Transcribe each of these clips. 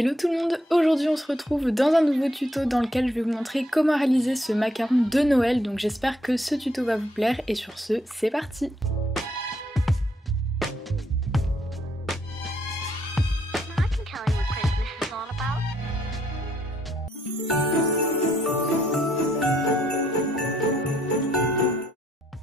Hello tout le monde, aujourd'hui on se retrouve dans un nouveau tuto dans lequel je vais vous montrer comment réaliser ce macaron de Noël, donc j'espère que ce tuto va vous plaire et sur ce, c'est parti.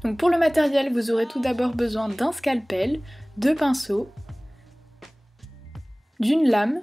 Donc pour le matériel, vous aurez tout d'abord besoin d'un scalpel, de pinceaux, d'une lame,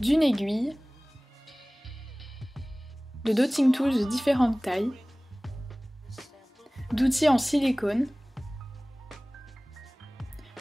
d'une aiguille, de dotting tools de différentes tailles, d'outils en silicone,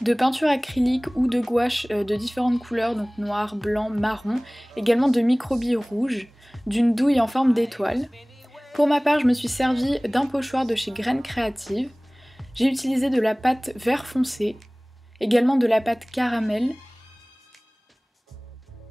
de peinture acrylique ou de gouache euh, de différentes couleurs, donc noir, blanc, marron, également de microbilles rouges, d'une douille en forme d'étoile. Pour ma part, je me suis servi d'un pochoir de chez Graines Créatives. J'ai utilisé de la pâte vert foncé, également de la pâte caramel,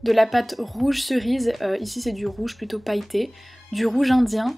de la pâte rouge cerise, euh, ici c'est du rouge plutôt pailleté, du rouge indien,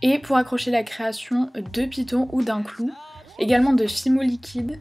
et pour accrocher la création de pitons ou d'un clou, également de fimo liquide,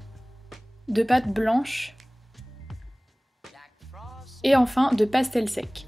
de pâte blanche, et enfin de pastel sec.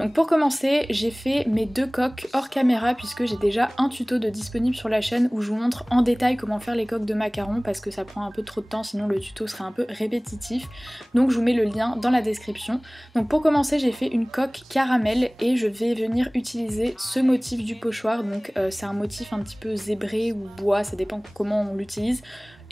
Donc pour commencer, j'ai fait mes deux coques hors caméra puisque j'ai déjà un tuto de disponible sur la chaîne où je vous montre en détail comment faire les coques de macarons parce que ça prend un peu trop de temps sinon le tuto serait un peu répétitif. Donc je vous mets le lien dans la description. Donc pour commencer, j'ai fait une coque caramel et je vais venir utiliser ce motif du pochoir. Donc euh, c'est un motif un petit peu zébré ou bois, ça dépend comment on l'utilise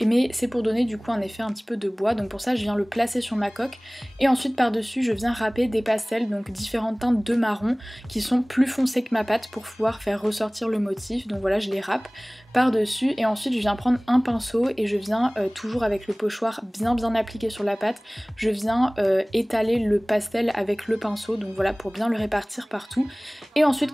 mais c'est pour donner du coup un effet un petit peu de bois. Donc pour ça je viens le placer sur ma coque. Et ensuite par dessus je viens râper des pastels donc différentes teintes de marron qui sont plus foncées que ma pâte pour pouvoir faire ressortir le motif. Donc voilà je les râpe par dessus et ensuite je viens prendre un pinceau et je viens euh, toujours avec le pochoir bien bien appliqué sur la pâte je viens euh, étaler le pastel avec le pinceau. Donc voilà pour bien le répartir partout. Et ensuite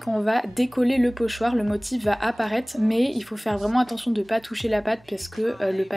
quand on va décoller le pochoir le motif va apparaître. Mais il faut faire vraiment attention de ne pas toucher la pâte parce que euh, le pastel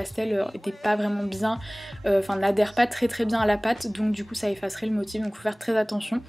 n'était pas vraiment bien enfin n'adhère pas très très bien à la pâte donc du coup ça effacerait le motif donc faut faire très attention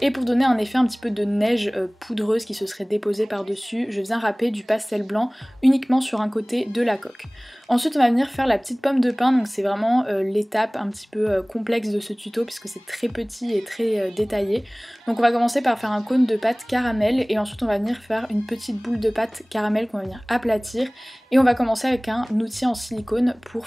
et pour donner un effet un petit peu de neige poudreuse qui se serait déposée par dessus je viens râper du pastel blanc uniquement sur un côté de la coque. Ensuite on va venir faire la petite pomme de pain, donc c'est vraiment euh, l'étape un petit peu euh, complexe de ce tuto puisque c'est très petit et très euh, détaillé. Donc on va commencer par faire un cône de pâte caramel et ensuite on va venir faire une petite boule de pâte caramel qu'on va venir aplatir. Et on va commencer avec un outil en silicone pour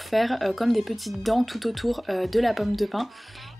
faire comme des petites dents tout autour de la pomme de pain.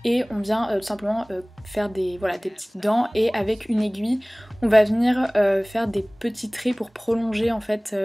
Et on vient tout simplement faire des, voilà, des petites dents. Et avec une aiguille on va venir faire des petits traits pour prolonger en fait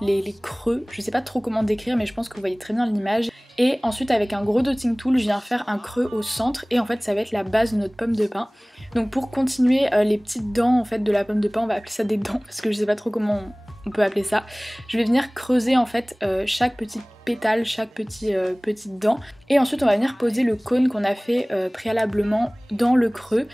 les, creux. Je sais pas trop comment décrire, mais je pense que vous voyez très bien l'image. Et ensuite, avec un gros dotting tool, je viens faire un creux au centre et en fait, ça va être la base de notre pomme de pain. Donc pour continuer euh, les petites dents en fait de la pomme de pain, on va appeler ça des dents parce que je sais pas trop comment on peut appeler ça. Je vais venir creuser en fait euh, chaque petite pétale, chaque petit, euh, petite dent. Et ensuite on va venir poser le cône qu'on a fait préalablement dans le creux.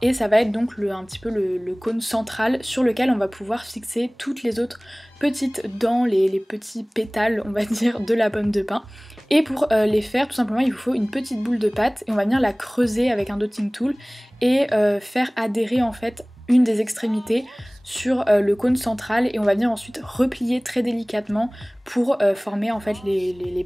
Et ça va être donc un petit peu le, cône central sur lequel on va pouvoir fixer toutes les autres petites dents, les, petits pétales on va dire de la pomme de pain. Et pour euh, les faire tout simplement il vous faut une petite boule de pâte et on va venir la creuser avec un dotting tool et euh, faire adhérer en fait une des extrémités sur euh, le cône central et on va venir ensuite replier très délicatement pour euh, former en fait les,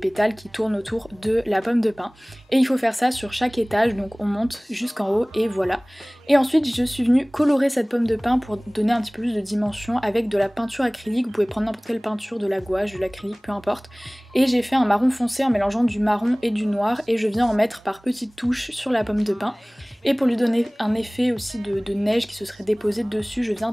pétales qui tournent autour de la pomme de pin. Et il faut faire ça sur chaque étage, donc on monte jusqu'en haut et voilà. Et ensuite je suis venue colorer cette pomme de pin pour donner un petit peu plus de dimension avec de la peinture acrylique. Vous pouvez prendre n'importe quelle peinture, de la gouache, de l'acrylique, peu importe. Et j'ai fait un marron foncé en mélangeant du marron et du noir et je viens en mettre par petites touches sur la pomme de pin. Et pour lui donner un effet aussi de, neige qui se serait déposé dessus, je viens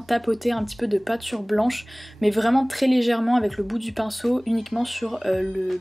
tapoter un petit peu de peinture blanche, mais vraiment très légèrement avec le bout du pinceau, uniquement sur euh,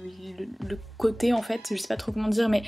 le, côté en fait, je sais pas trop comment dire, mais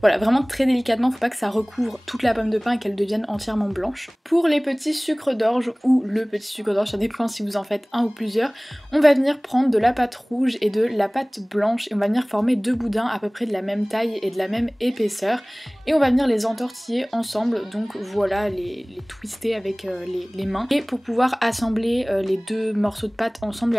voilà, vraiment très délicatement, faut pas que ça recouvre toute la pomme de pain et qu'elle devienne entièrement blanche. Pour les petits sucres d'orge ou le petit sucre d'orge, ça dépend si vous en faites un ou plusieurs, on va venir prendre de la pâte rouge et de la pâte blanche et on va venir former deux boudins à peu près de la même taille et de la même épaisseur et on va venir les entortiller ensemble, donc voilà, les, twister avec euh, les, mains. Et pour pouvoir assembler euh, les deux morceaux de pâte ensemble et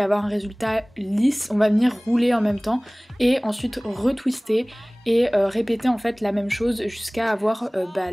avoir un résultat lisse, on va venir rouler en même temps et ensuite retwister et euh, répéter en fait la même chose jusqu'à avoir euh, bah,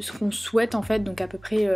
ce qu'on souhaite en fait fait, donc à peu près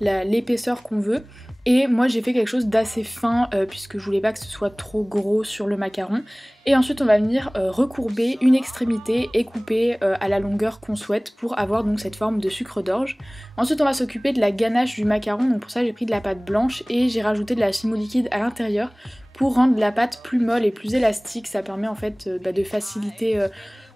l'épaisseur qu'on veut. Et moi j'ai fait quelque chose d'assez fin euh, puisque je voulais pas que ce soit trop gros sur le macaron. Et ensuite on va venir euh, recourber une extrémité et couper euh, à la longueur qu'on souhaite pour avoir donc cette forme de sucre d'orge. Ensuite on va s'occuper de la ganache du macaron, donc pour ça j'ai pris de la pâte blanche et j'ai rajouté de la chimo liquide à l'intérieur pour rendre la pâte plus molle et plus élastique. Ça permet en fait bah, de faciliter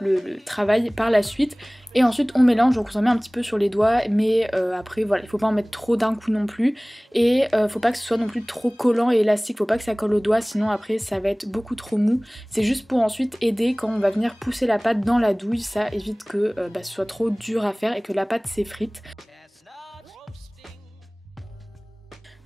le, travail par la suite. Et ensuite on mélange, on s'en met un petit peu sur les doigts, mais euh, après voilà, il faut pas en mettre trop d'un coup non plus. Et euh, faut pas que ce soit non plus trop collant et élastique, faut pas que ça colle aux doigts, sinon après ça va être beaucoup trop mou. C'est juste pour ensuite aider quand on va venir pousser la pâte dans la douille, ça évite que euh, bah, ce soit trop dur à faire et que la pâte s'effrite.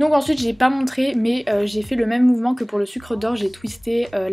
Donc ensuite j'ai pas montré mais euh, j'ai fait le même mouvement que pour le sucre d'or, j'ai twisté euh,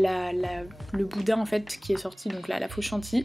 le boudin en fait qui est sorti, donc la fausse chantilly,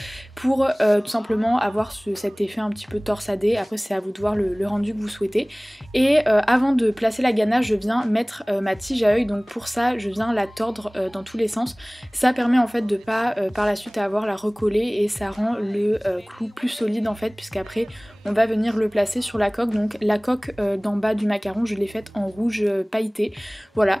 pour euh, tout simplement avoir cet effet un petit peu torsadé, après c'est à vous de voir le, rendu que vous souhaitez. Et avant de placer la ganache je viens mettre ma tige à œil, donc pour ça je viens la tordre dans tous les sens. Ça permet en fait de pas par la suite avoir la recoller et ça rend le clou plus solide en fait puisqu'après on va venir le placer sur la coque. Donc la coque d'en bas du macaron je l'ai faite en rouge euh, pailleté. Voilà.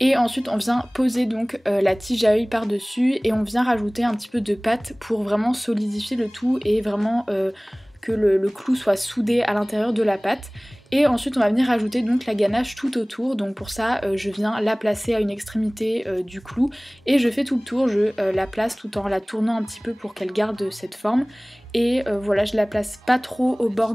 Et ensuite on vient poser donc euh, la tige à œil par dessus et on vient rajouter un petit peu de pâte pour vraiment solidifier le tout et vraiment euh, que le, clou soit soudé à l'intérieur de la pâte. Et ensuite on va venir rajouter donc la ganache tout autour, donc pour ça je viens la placer à une extrémité du clou et je fais tout le tour, je la place tout en la tournant un petit peu pour qu'elle garde cette forme. Et voilà je la place pas trop au bord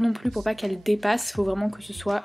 non plus pour pas qu'elle dépasse, faut vraiment que ce soit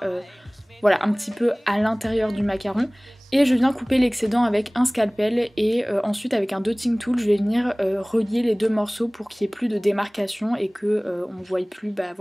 voilà, un petit peu à l'intérieur du macaron. Et je viens couper l'excédent avec un scalpel et euh, ensuite avec un dotting tool je vais venir euh, relier les deux morceaux pour qu'il n'y ait plus de démarcation et que euh, on ne voie plus bah,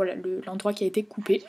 l'endroit qui a été coupé.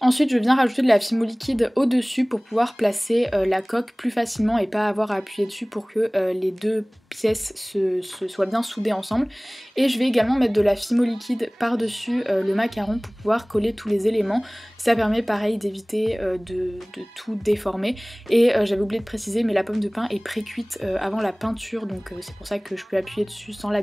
Ensuite, je viens rajouter de la fimo liquide au-dessus pour pouvoir placer euh, la coque plus facilement et pas avoir à appuyer dessus pour que euh, les deux pièces se, soient bien soudées ensemble. Et je vais également mettre de la fimo liquide par-dessus euh, le macaron pour pouvoir coller tous les éléments. Ça permet pareil d'éviter de, de, tout déformer. Et j'avais oublié de préciser, mais la pomme de pain est pré-cuite avant la peinture, donc c'est pour ça que je peux appuyer dessus sans la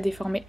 déformer.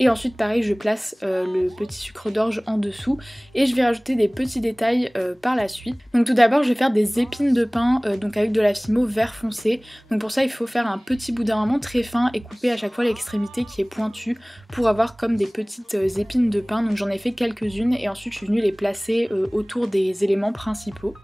Et ensuite pareil je place euh, le petit sucre d'orge en dessous et je vais rajouter des petits détails euh, par la suite. Donc tout d'abord je vais faire des épines de pain euh, donc avec de la fimo vert foncé. Donc pour ça il faut faire un petit boudin vraiment très fin et couper à chaque fois l'extrémité qui est pointue pour avoir comme des petites épines de pain. Donc j'en ai fait quelques-unes et ensuite je suis venue les placer autour des éléments principaux.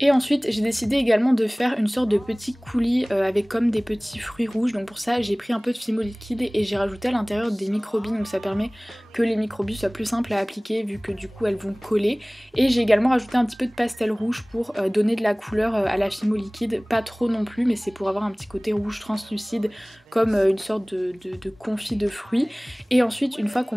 Et ensuite j'ai décidé également de faire une sorte de petit coulis euh, avec comme des petits fruits rouges. Donc pour ça j'ai pris un peu de fimo liquide et j'ai rajouté à l'intérieur des microbilles. Donc ça permet que les microbilles soient plus simples à appliquer vu que du coup elles vont coller. Et j'ai également rajouté un petit peu de pastel rouge pour euh, donner de la couleur euh, à la fimo liquide. Pas trop non plus mais c'est pour avoir un petit côté rouge translucide comme une sorte de, confit de fruits. Et ensuite une fois qu'on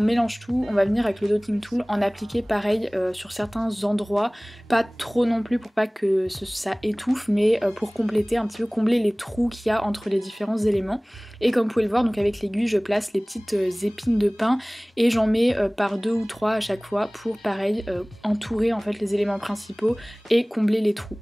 mélange tout on va venir avec le dotting tool en appliquer pareil sur certains endroits. Pas trop non plus pour pas que ça étouffe, mais euh, pour compléter un petit peu, combler les trous qu'il y a entre les différents éléments. Et comme vous pouvez le voir, donc avec l'aiguille, je place les petites euh, épines de pain et j'en mets euh, par deux ou trois à chaque fois pour pareil entourer en fait les éléments principaux et combler les trous.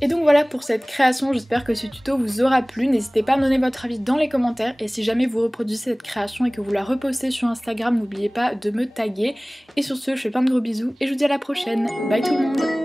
Et donc voilà pour cette création, j'espère que ce tuto vous aura plu. N'hésitez pas à donner votre avis dans les commentaires et si jamais vous reproduisez cette création et que vous la repostez sur Instagram, n'oubliez pas de me taguer. Et sur ce, je fais plein de gros bisous et je vous dis à la prochaine. Bye tout le monde